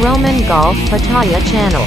Roman Golf Pattaya Channel.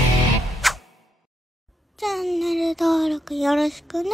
チャンネル登録よろしくね。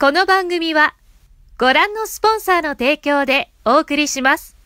この番組はご覧のスポンサーの提供でお送りします。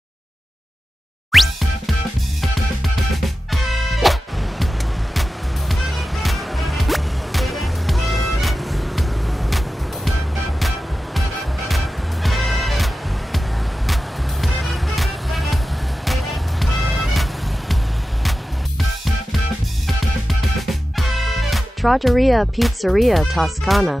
Trattoria Pizzeria Toscana.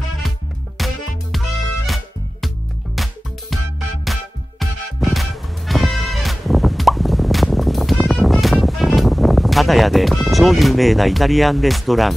パタヤで超有名なイタリアンレストラン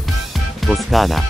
トスカーナ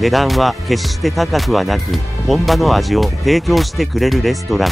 値段は決して高くはなく本場の味を提供してくれるレストラン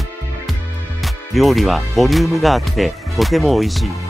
料理はボリュームがあってとても美味しい。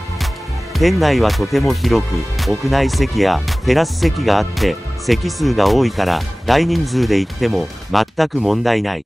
店内はとても広く屋内席やテラス席があって席数が多いから大人数で行っても全く問題ない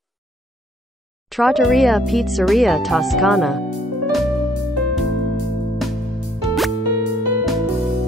Trattoria Pizzeria Toscana.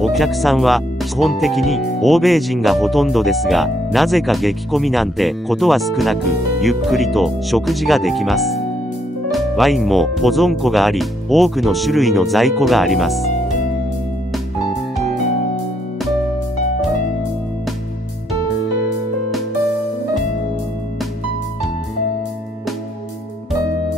お客さんは基本的に欧米人がほとんどですが、なぜか激混みなんてことは少なく、ゆっくりと食事ができます。ワインも保存庫があり、多くの種類の在庫があります。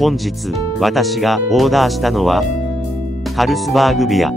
本日、私がオーダーしたのは、カルスバーグビア、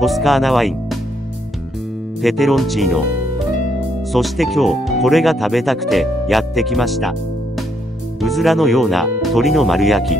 トスカーナワイン、ペペロンチーノ、そして今日、これが食べたくて、やってきました。うずらのような、鶏の丸焼き。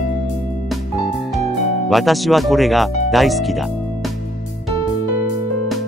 私はこれが、大好きだ。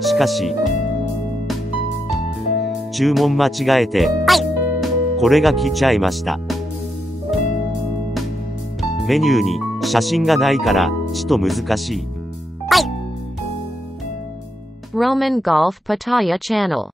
しかし、注文間違えて、これが来ちゃいました。メニューに写真がないから、ちと難しい。Roman Golf Pattaya Channel.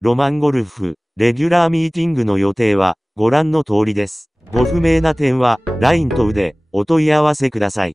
ロマンゴルフ、レギュラーミーティングの予定は、ご覧の通りです。ご不明な点は、LINE 等で、お問い合わせください。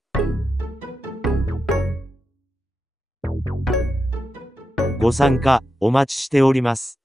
ご参加、お待ちしております。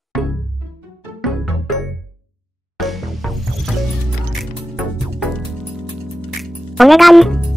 お願い、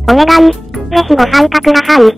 お願い、ぜひご参加ください。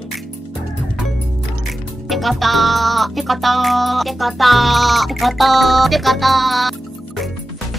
てかカタ、てカター、カタたカタかたー、てかた。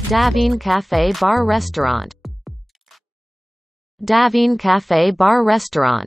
ダヴィンカフェバーレストラン。ダヴィンカフェバーレストラン。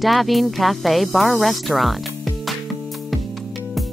ダ Davine Cafe Bar Restaurant.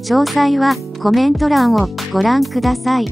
詳細はコメント欄をご覧ください。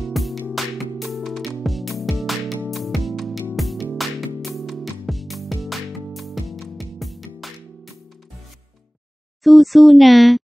สู้ๆนะ